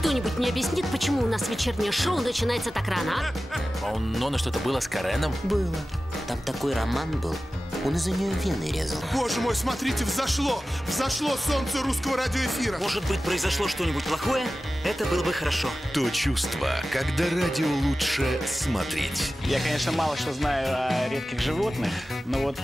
кто-нибудь мне объяснит, почему у нас вечернее шоу начинается так рано, а? А у Нона что-то было с Кареном? Было. Там такой роман был. Он из-за нее вены резал. Боже мой, смотрите, взошло! Взошло солнце русского радиоэфира! Может быть, произошло что-нибудь плохое? Это было бы хорошо. То чувство, когда радио лучше смотреть. Я, конечно, мало что знаю о редких животных, но вот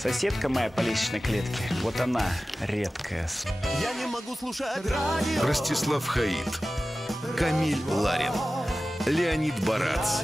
соседка моя по лестничной клетке, вот она редкая. Ростислав Хаид, Камиль Ларин, Леонид Барац,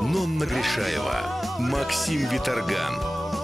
Нонна Гришаева, Максим Виторган,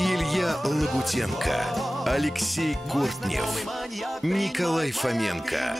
Илья Лагутенко, Алексей Кортнев, Николай Фоменко,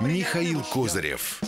Михаил Козырев,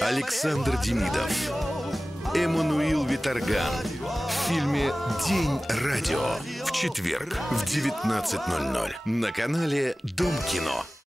Александр Демидов, Эммануил Виторган в фильме «День радио» в четверг в 19.00 на канале Дом кино.